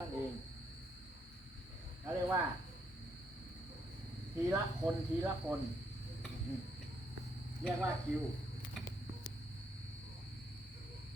นั่นเองเขาเรียกว่า ทีละคนทีละคน เรียกว่าคิว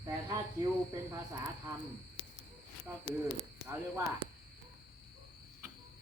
แต่ถ้าคิวเป็นภาษาธรรม ก็คือเราเรียกว่า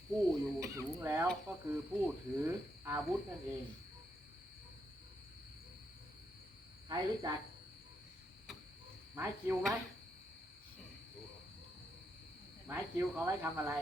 ผู้อยู่สูงแล้วก็คือผู้ถืออาวุธนั่นเอง ใครรู้จัก ไม้คิวไหม คิวเขาไว้ทำอะไร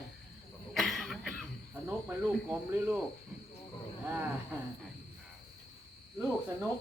สนุกเป็นลูกกลมหรือลูกอ่าลูกสนุก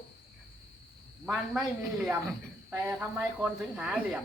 มันไม่มีเหลี่ยม แต่ทำไมคนถึงหาเหลี่ยม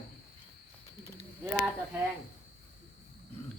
เวลาจะแทง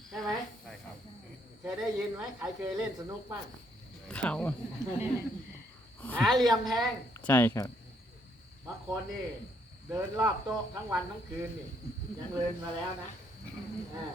ใช่ไหมใช่ครับเคยได้ยินไหมใครเคยเล่นสนุกบ้างเขาหาเหลี่ยมแทง ใช่ครับบางคนนี่ เดินรอบโต๊ะทั้งวันทั้งคืนนี่ ยังเลินมาแล้วนะอ่า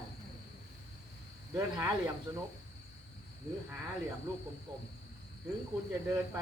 เดินหาเหลี่ยมสนุก หรือหาเหลี่ยมลูกกลมๆ ถึงคุณจะเดินไป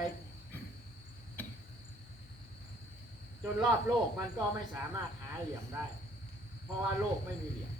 จนรอบโลกมันก็ไม่สามารถหาเหลี่ยมได้ เพราะว่าโลกไม่มีเหลี่ยม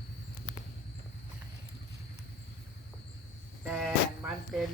แต่มันเป็น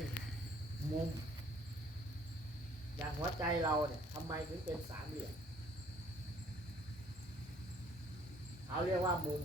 มุม อย่างหัวใจเราเนี่ยทำไมถึงเป็นสามเหลี่ยม เขาเรียกว่ามุม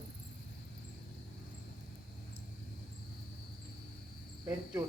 เป็นจุด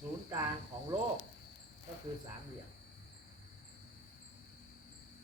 ศูนย์กลางของโลก ก็คือสามเหลี่ยม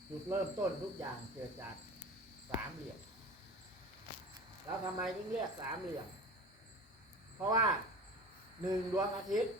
จุดเริ่มต้นทุกอย่างเกิดจากสามเหลี่ยม แล้วทำไมถึงเรียกสามเหลี่ยม เพราะว่าหนึ่งดวงอาทิตย์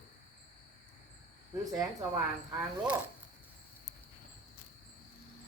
คือแสงสว่างทางโลก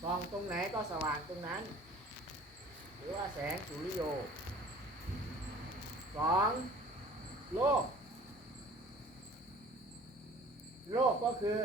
ส่องตรงไหนก็สว่างตรงนั้น หรือว่าแสงสุริโยสองโลก โลกก็คือ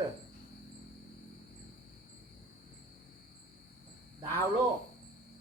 ดาวโลก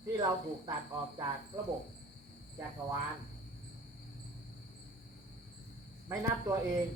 ที่เราถูกตัดออกจากระบบจักรวาล ไม่นับตัวเอง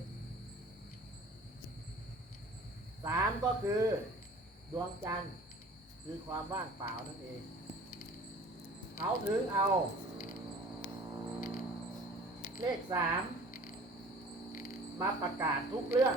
สามก็คือ ดวงจันทร์คือความว่างเปล่านั่นเอง เขาถึงเอา เลขสามมาประกาศทุกเรื่อง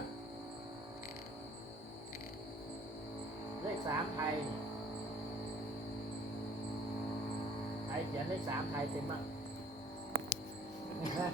เลขสามไทยเนี่ยใครเขียนเลขสามไทยเป็นบ้างหมมาครับ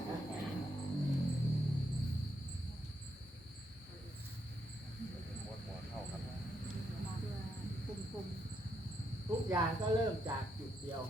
ทุกอย่างก็เริ่มจากจุดเดียว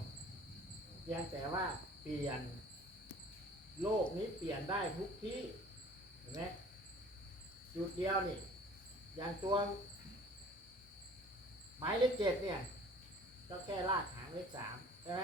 เพียงแต่ว่าเปลี่ยน โลกนี้เปลี่ยนได้ทุกที่เห็นไหมจุดเดียวนี่ อย่างตัว หมายเลขเจ็ดเนี่ย ก็แค่ลากหางเลขสามใช่ไหม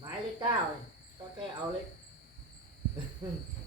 หมายเลขเก้าก็แค่เอาเลข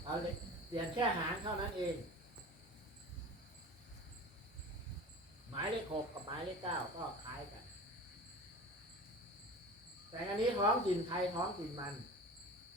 เอาเลขเปลี่ยนแค่หางเท่านั้นเอง หมายเลขหกกับหมายเลขเก้าก็คล้ายกัน แต่อันนี้ท้องถิ่นไทยท้องถิ่นมัน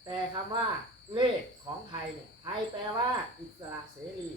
แต่คำว่าเลขของไทยเนี่ยไทยแปลว่าอิสระเสรี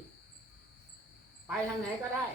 ไปทางไหนก็ได้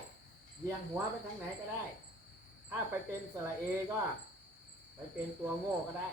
เบี่ยงหัวไปทางไหนก็ได้ ถ้าไปเป็นสระเอก็ ไปเป็นตัวโง่ก็ได้